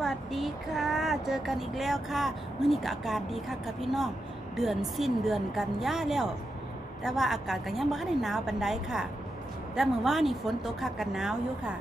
วัสดีค่ะ เจอกันอีกแล้วค่ะเมื่อนี้ก็อากาศดีค่ะกับพี่น้อง เดือนสิ้นเดือนกันยาแล้ว แต่ว่าอากาศกันยังบ่ทันได้หนาวปานใดค่ะ แต่เมื่อว่านนี่ฝนตกคักกันหนาวอยู่ค่ะ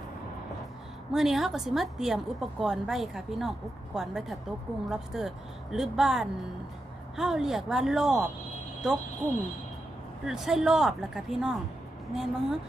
เมื่อนี้เฮาก็สิมาเตรียมอุปกรณ์ไว้ค่ะ พี่น้อง อุปกรณ์ไว้ถัดโต๊ะกุ้ง lobster หรือบ้านเฮาเรียกว่ารอบโต๊ะกุ้งใช่รอบล่ะค่ะพี่น้องแม่นบ่ฮะ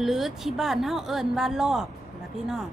หรือที่บ้านเฮาเอิ้นว่ารอบล่ะพี่น้อง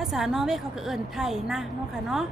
ภาษานอร์เวย์เขาก็เอิ้นไทยนะเนาะค่ะเนาะ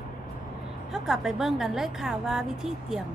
เท่ากับไปเบิ่งกันเลยค่ะว่าวิธีเตรียม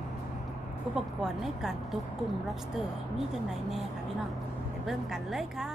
อุปกรณ์ในการตกกุ้ง lobster มีจังไดแน่ค่ะพี่น้องไปเบิ่งกันเลยค่ะ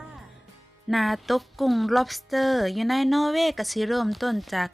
นาตกกุ้ง lobster อยู่ในนอร์เวย์ก็สิเริ่มต้นจาก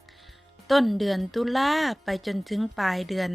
ต้นเดือนตุลาไปจนถึงปลายเดือน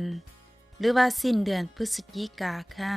หรือว่าสิ้นเดือนพฤศจิกาค่ะ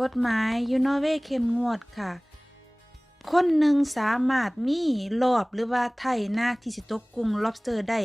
กฎหมายอยู่นอร์เวย์เข้มงวดค่ะ คนหนึ่งสามารถมีรอบหรือว่าไถ่หน้าที่สิตกกุ้ง lobster ได้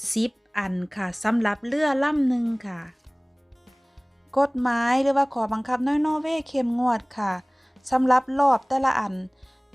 10อันค่ะสำหรับเรือลำหนึ่งค่ะ กฎหมายหรือว่าขอบังคับน้อยนอเวย์เข้มงวดค่ะสำหรับรอบแต่ละอัน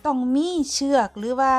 ต้องมีเชือกหรือว่า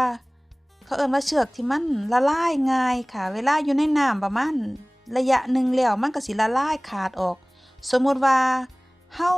เขาเอ่นว่าเชือกที่มันละลายง่ายค่ะ เวลาอยู่ในน้ำประมาณระยะหนึ่งแล้วมันก็สิละลายขาดออก สมมติว่าเฮา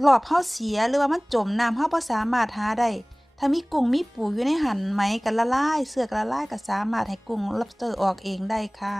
หลอบเฮาเสียหรือว่ามันจมน้ำเฮาบ่สามารถหาได้ถ้ามีกุ้งมีปูอยู่ในหันไหมกันละลายเสือกละลายก็สามารถให้กุ้ง lobster ออกเองได้ค่ะ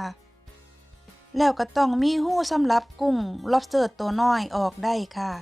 แล้วก็ต้องมีหู้สำหรับกุ้ง lobster ตัวน้อยออกได้ค่ะ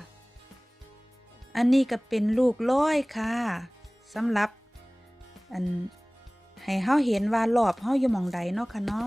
อันนี้ก็เป็นลูกร้อยค่ะสำหรับ อันให้เฮาเห็นว่าหลอบเฮาอยู่หม่องใดเนาะค่ะเนาะ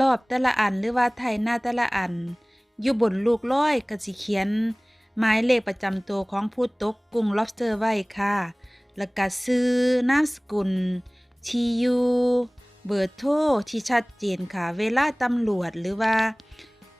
รอบแต่ละอันหรือว่าไทยหน้าแต่ละอัน อยู่บนลูกร้อยก็สิเขียน หมายเลขประจำตัวของผู้ตกกุ้ง lobster ไว้ค่ะ แล้วก็ซื้อนามสกุล ทียูเบอร์โทรที่ชัดเจนค่ะ เวลาตำรวจหรือว่า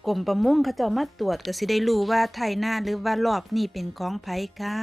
กรมประมงเขาจ้ามาตรวจก็สิได้รู้ว่าไทยหน้าหรือว่ารอบนี้เป็นของไผค่ะ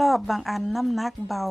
รอบบางอันน้ำหนักเบา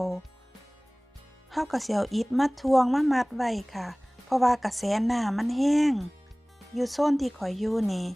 เฮาก็สิเอาอิดมาทวงมามัดไว้ค่ะ เพราะว่ากระแสน้ำมันแห้ง อยู่โซนที่ข่อยอยู่นี่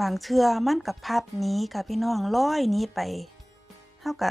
บางเทือมันกับพัดนี้ค่ะพี่น้องลอยนี้ไปเฮากะ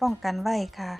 ป้องกันไว้ค่ะ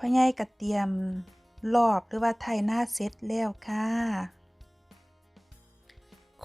พ่อใหญ่ก็เตรียมรอบหรือว่าไถหน้าเสร็จแล้วค่ะ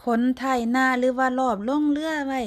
ขนไถหน้าหรือว่ารอบล่งเรือไว้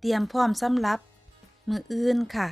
เตรียมพร้อมสำหรับ มืออื่นค่ะ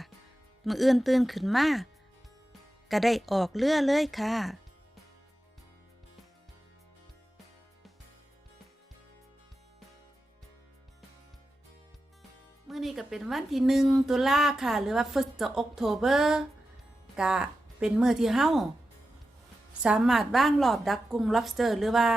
มืออื่นตื่นขึ้นมาก็ได้ออกเรือเลยค่ะเมื่อนี้ก็เป็นวันที่หนึ่งตุลาค่ะ หรือว่า first October กะ เป็นมือที่เฮ้าสามารถบ้างรอบดักกุ้ง lobster หรือว่า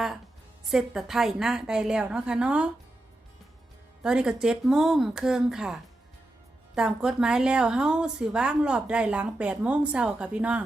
เซตตะไทยนะได้แล้วเนาะค่ะเนาะตอนนี้ก็เจ็ดโมงเครึ่งค่ะ ตามกฎหมายแล้วเฮ้าสิว่างรอบได้หลังแปดโมงเช้าค่ะพี่น้อง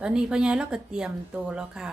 ตอนนี้พ่อใหญ่เราก็เตรียมตัวแล้วค่ะ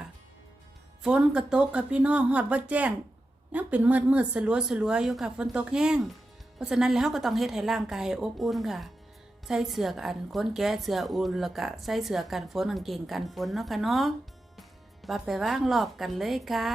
ฝนก็ตกค่ะพี่น้องฮอดบ่แจ้งยังเป็นมืดมืดสลัวสลัวอยู่ค่ะฝนตกแห้ง เพราะฉะนั้นแล้วเราก็ต้องเฮ็ดให้ร่างกายอบอุ่นค่ะ ใส่เสื้ออันค้นแก้เสื้ออุ่นแล้วก็ใส่เสื้อกันฝนกางเกงกันฝนเนาะค่ะเนาะปาไปว่างรอบกันเลยค่ะ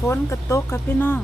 ฝนกระตกค่ะพี่น้อง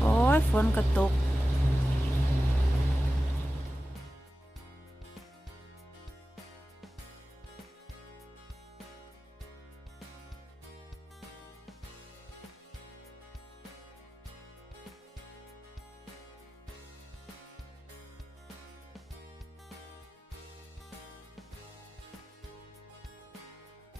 โอ้ยฝนกระตก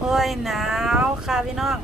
โอ้ยหนาวค่ะพี่น้อง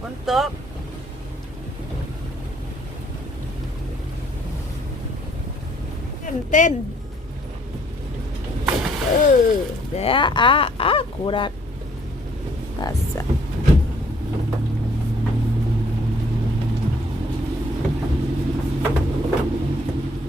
ฝนตกเต้นเต้นเออ There are akurat. Asa.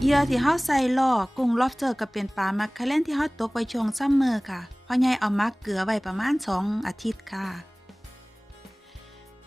เหยื่อที่เฮาใส่ล่อกุ้งลอบสเตอร์ก็เป็นปลามักคาเล่นที่เฮาตกไว้ช่วงซัมเมอร์ค่ะ พ่อใหญ่เอามักเกลือไว้ประมาณ2องอาทิตย์ค่ะ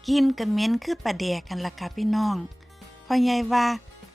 กินกันเม็นคือปลาแดกกันล่ะค่ะพี่น้องพ่อใหญ่ว่า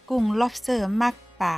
กุ้งล็อบสเตอร์มักป่า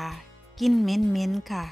กินเหม็นค่ะ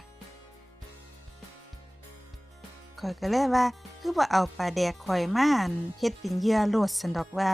ข่อยก็เลยว่า คือว่าเอาปลาแดกข่อยมานเฮ็ดเป็นเยื่อโลดสันดอกว่า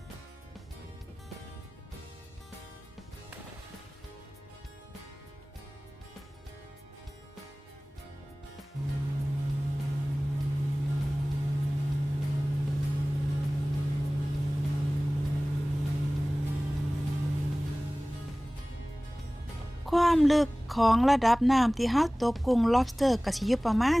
ความลึกของระดับน้ำที่เฮาตกกุ้ง lobster ก็สิอยู่ประมาณ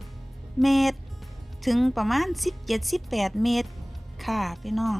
10 เมตร ถึงประมาณ 17-18 เมตร ค่ะพี่น้อง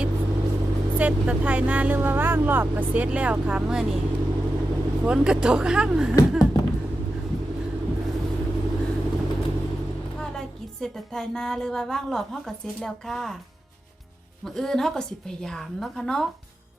กิจเสร็จตะไทยนาหรือว่าว่างรอบก็เสร็จแล้วค่ะเมื่อนี้ฝนก็ตกห้ามถ้าลากิจเสร็จตะไทยนาหรือว่าว่างรอบเฮาก็เสร็จแล้วค่ะมื้ออื่นเฮาก็สิพยายามเนาะค่ะเนาะ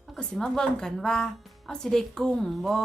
เฮาก็สิมาเบิ่งกันว่าเฮาสิได้กุ้งบ่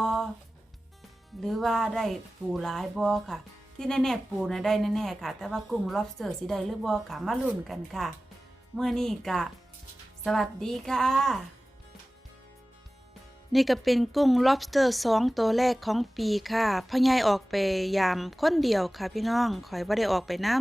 หรือว่าได้ปูหลายบ่ค่ะ ที่แน่ๆปูน่ะได้แน่ๆค่ะ แต่ว่ากุ้ง lobster สิได้หรือบ่ก็มาลุ้นกันค่ะเมื่อนี้กะ สวัสดีค่ะ นี่ก็เป็นกุ้ง lobster สองตัวแรกของปีค่ะพ่อใหญ่ออกไปยามคนเดียวค่ะพี่น้องขอยบ่ได้ออกไปน้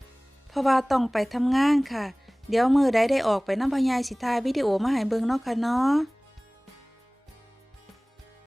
ำเพราะว่าต้องไปทำงานค่ะ เดี๋ยวมือได้ได้ออกไปน้ำพ่อใหญ่สิทายวิดีโอมาให้เบิ่งเนาะค่ะเนาะ